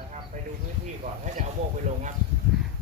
นะครับ ไปดูพื้นที่ก่อนถ้าจะเอาโบกไปลงครับ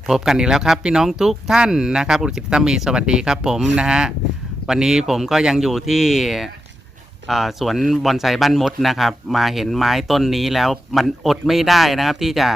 พบกันอีกแล้วครับ พี่น้องทุกท่านนะครับ อุรกิจตมีสวัสดีครับผมนะฮะวันนี้ผมก็ยังอยู่ที่เอ่อสวนบอนไซบ้านมดนะครับ มาเห็นไม้ต้นนี้แล้วมันอดไม่ได้นะครับ ที่จะ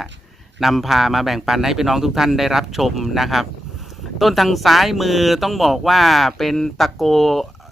นำพามาแบ่งปันให้พี่น้องทุกท่านได้รับชมนะครับ ต้นทางซ้ายมือต้องบอกว่าเป็นตะโก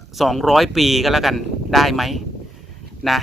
200 ปีก็แล้วกันได้ไหมนะ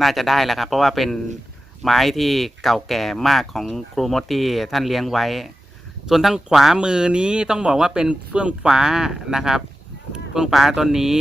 น่าจะได้แล้วครับ เพราะว่าเป็น ไม้ที่เก่าแก่มากของครูมดที่ท่านเลี้ยงไว้ ส่วนทางขวามือนี้ต้องบอกว่าเป็นเฟื่องฟ้านะครับ เฟื่องฟ้าต้นนี้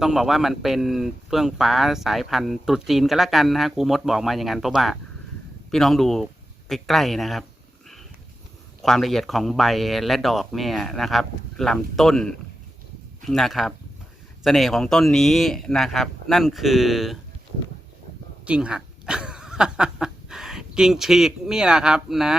ต้องบอกว่ามันเป็นเฟื่องฟ้าสายพันธุ์ตรุษจีนกันละกันนะฮะครูมดบอกมาอย่างนั้นเพราะว่าพี่น้องดูใกล้ๆนะครับ ความละเอียดของใบและดอกเนี่ยนะครับลำต้นนะครับเสน่ห์ของต้นนี้นะครับ นั่นคือกิ่งหัก กิ่งฉีกนี่แหละครับนะ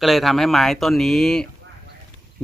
ก็เลยทำให้ไม้ต้นนี้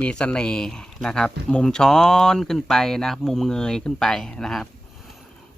มีเสน่ห์นะครับ มุมช้อนขึ้นไปนะครับมุมเงยขึ้นไปนะครับ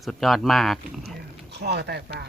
สุดยอดมาก ข้อแตกต่าง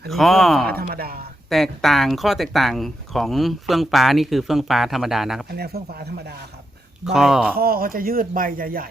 อันนี้ข้อ เฟื่องฟ้าธรรมดา แตกต่างข้อแตกต่างของเฟื่องฟ้านี่คือเฟื่องฟ้าธรรมดานะครับ อันนี้เฟื่องฟ้าธรรมดาครับใบข้อ ข้อเขาจะยืดใบจะใหญ่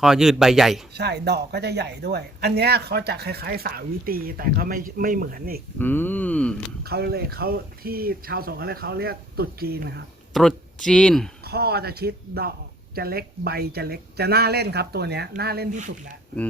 ข้อยืดใบใหญ่ ใช่ดอกก็จะใหญ่ด้วย อันเนี้ยเขาจะคล้ายๆสาวิตรีแต่ก็ไม่ไม่เหมือนอีกอืมเขาเลยเขาที่ชาวสวนเขาเรียกเขาเรียกตรุษจีนนะครับ ตรุษจีน ข้อจะชิดดอกจะเล็กใบจะเล็กจะน่าเล่นครับตัวเนี้ยน่าเล่นที่สุดแล้ว อื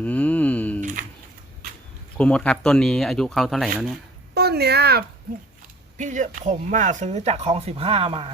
มครูมดครับต้นนี้อายุเขาเท่าไหร่แล้วเนี่ย ต้นเนี้ยพี่จะผมอะซื้อจากคลองสิบห้ามา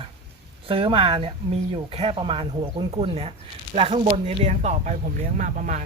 ซื้อมาเนี่ยมีอยู่แค่ประมาณหัวกุ้นๆเนี้ยและข้างบนนี้เลี้ยงต่อไปผมเลี้ยงมาประมาณ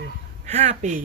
ห้าปี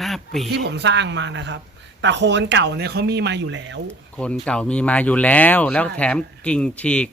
ห้าปีที่ผมสร้างมานะครับ แต่โคนเก่าเนี่ยเขามีมาอยู่แล้ว คนเก่ามีมาอยู่แล้ว แล้วใช่แถมกิ่งฉีก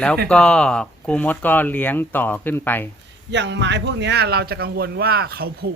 แล้วก็ครูมดก็เลี้ยงต่อขึ้นไป อย่างไม้พวกเนี้ยเราจะกังวลว่าเขาผุ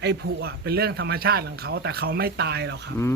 ไอ้ผุอะเป็นเรื่องธรรมชาติของเขาแต่เขาไม่ตายหรอกครับอื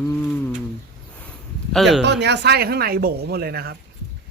มเออย่างอต้นเนี้ยไส้ข้างในโบหมดเลยนะครับ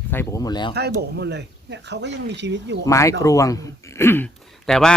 ใส่โบหมดแล้วไส้โบหมดเลยเนี่ยเขาก็ยังมีชีวิตอยู่ไม้กรวง แต่ว่า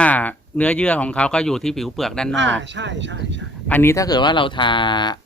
เนื้อเยื่อของเขาก็อยู่ที่ผิวเปลือกด้านนอ่าอก ใช่ใช่ใช่อันนี้ถ้าเกิดว่าเราทา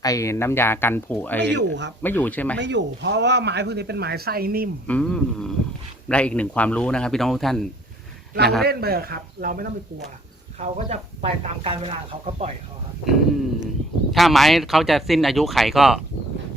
ไอ้น้ำยากันผุไอ้ไม่อยู่ครับ ไม่อยู่ใช่ไหม ไม่อยู่ เพราะว่าไม้พวกนี้เป็นไม้ไส้นิ่ม อืมได้อีกหนึ่งความรู้นะครับ พี่น้องทุกท่าน เรานะครับ เล่นไปเถอะครับ เราไม่ต้องไปกลัว เขาก็จะไปตามการเวลาเขาก็ปล่อยเขาครับ อืมถ้าไม้เขาจะสิ้นอายุไขก็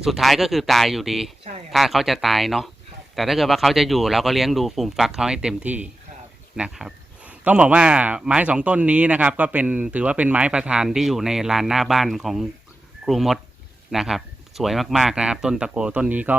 สุดท้ายก็คือตายอยู่ดี ใช่คถ้ารับเขาจะตายเนาะครับ แต่ถ้าเกิดว่าเขาจะอยู่เราก็เลี้ยงดูฟูมฟักเขาให้เต็มที่ครับนะครับ ต้องบอกว่าไม้สองต้นนี้นะครับ ก็เป็นถือว่าเป็นไม้ประธานที่อยู่ในลานหน้าบ้านของครูมดนะครับ สวยมากๆนะครับ ต้นตะโกต้นนี้ก็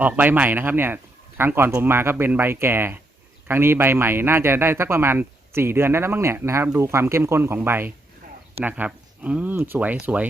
ออกใบใหม่นะครับ เนี่ยครั้งก่อนผมมาก็เป็นใบแก่ ครั้งนี้ใบใหม่น่าจะได้สักประมาณสี่เดือนได้แล้วมั้งเนี่ยนะครับ ดูความเข้มข้นของใบครับนะครับ อืมสวยสวย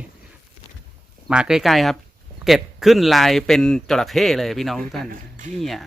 มาใกล้ๆครับเก็บขึ้นลายเป็นจระเข้เลยพี่น้องทุกท่านนี่ย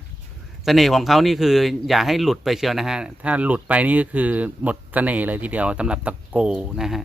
เสน่ห์ของเขานี่คืออย่าให้หลุดไปเชียวนะฮะ ถ้าหลุดไปนี่ก็คือหมดเสน่ห์เลยทีเดียวสำหรับตะโกนะฮะ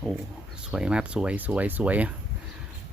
โอ้สวยมากสวยสวยสวย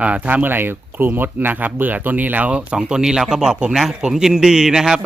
อ่าถ้าเมื่อไหร่ครูมดนะครับ เบื่อต้นนี้แล้วสองต้นนี้แล้วก็บอกผมนะ ผมยินดีนะครับ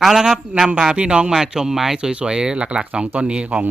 เอาละครับนำพาพี่น้องมาชมไม้สวยๆ หลักๆสองต้นนี้ของ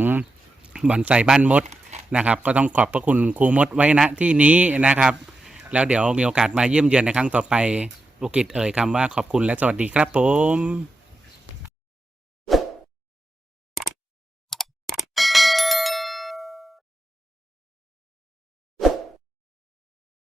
บอนไซบ้านมด นะครับ ก็ต้องขอบพระคุณครูมดไว้ณที่นี้นะครับ แล้วเดี๋ยวมีโอกาสมาเยี่ยมเยือนในครั้งต่อไปอุกกิจเอ่ยคำว่าขอบคุณและสวัสดีครับผม